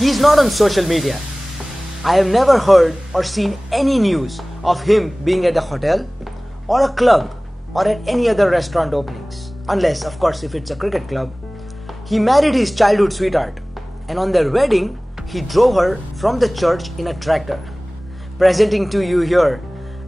He's not on social media. I have never heard or seen any news of him being at a hotel or a club or at any other restaurant openings. Unless, of course, if it's a cricket club. He married his childhood sweetheart, and on their wedding, he drove her from the church in a tractor. Presenting to you here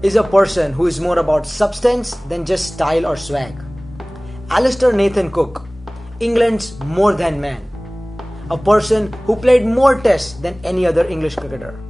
is a person who is more about substance than just style or swag. Alastair Nathan Cook, England's more than man. A person who played more tests than any other English cricketer.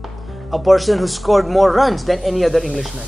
A person who scored more runs than any other Englishman.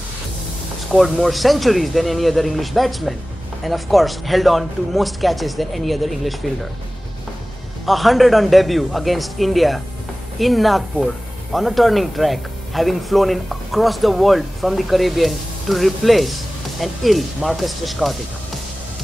Scored more centuries than any other English batsman. And of course, held on to most catches than any other English fielder. A hundred on debut against India in Nagpur on a turning track, having flown in across the world from the Caribbean to replace an ill Marcus Trescothick.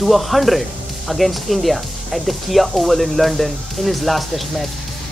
To a hundred against India at the Kia Oval in London in his last test match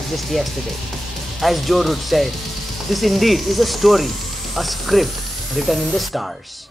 just yesterday. As Joe Root said, this indeed is a story, a script written in the stars.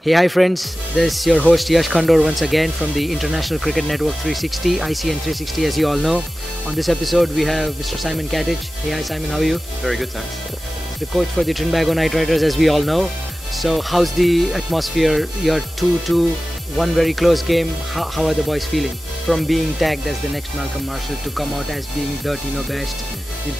Hey, hi friends. This is your host Yash Khandor once again from the International Cricket Network 360, ICN 360, as you all know. On this episode, we have Mr. Simon Katich. Hey, hi Simon, how are you? Very good, thanks. The coach for the Trinbago Knight Riders, as we all know. So, how's the atmosphere? You're 2 2 one very close game. How, how, are the boys feeling? From being tagged as the next Malcolm Marshall to come out as being the Tino Best, you've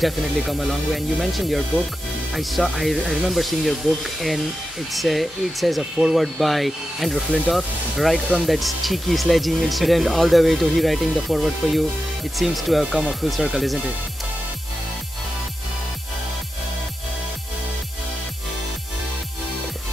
definitely come a long way. And you mentioned your book. I saw. I, I remember seeing your book, and it's a, it says a foreword by Andrew Flintoff. Right from that cheeky sledging incident all the way to he writing the foreword for you, it seems to have come a full circle, isn't it?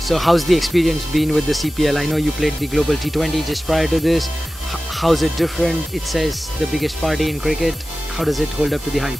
So how's the experience been with the CPL? I know you played the Global T20 just prior to this. how's it different? It says the biggest party in cricket. How does it hold up to the hype?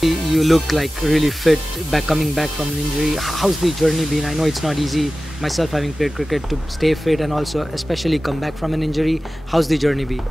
You look like really fit back coming back from an injury. How's the journey been? I know it's not easy myself having played cricket to stay fit and also especially come back from an injury. How's the journey been?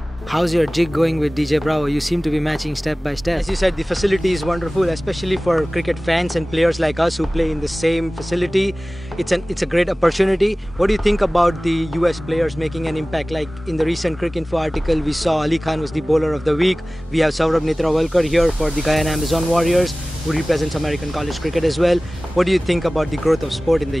How's your jig going with DJ Bravo? You seem to be matching step by step. As you said, the facility is wonderful, especially for cricket fans and players like us who play in the same facility. It's an it's a great opportunity. What do you think about the US players making an impact? Like in the recent cricket Cricinfo article, we saw Ali Khan was the bowler of the week. We have Saurabh Netravalkar here for the Guyana Amazon Warriors, who represents American college cricket as well. What do you think about the growth of sport in the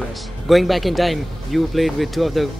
US? Going back in time, you played with two of the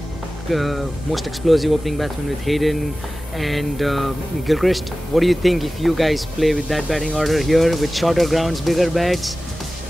most explosive opening batsmen with Hayden and uh, Gilchrist. What do you think if you guys play with that batting order here with shorter grounds, bigger bats,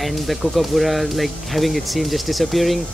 and the Kookaburra like having its seam just disappearing?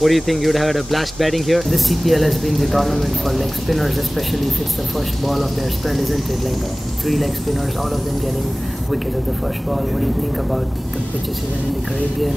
What do you think? You'd have had a blast batting here. This CPL has been the tournament for leg spinners, especially if it's the first ball of their spell, isn't it? Like three leg spinners, all of them getting wickets at the first ball. What do you think about the pitches even in the Caribbean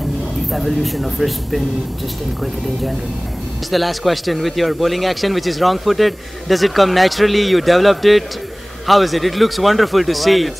and the evolution of wrist spin just in cricket in general? It's the last question with your bowling action, which is wrong footed. Does it come naturally? You developed it. How is it? It looks wonderful to well, see.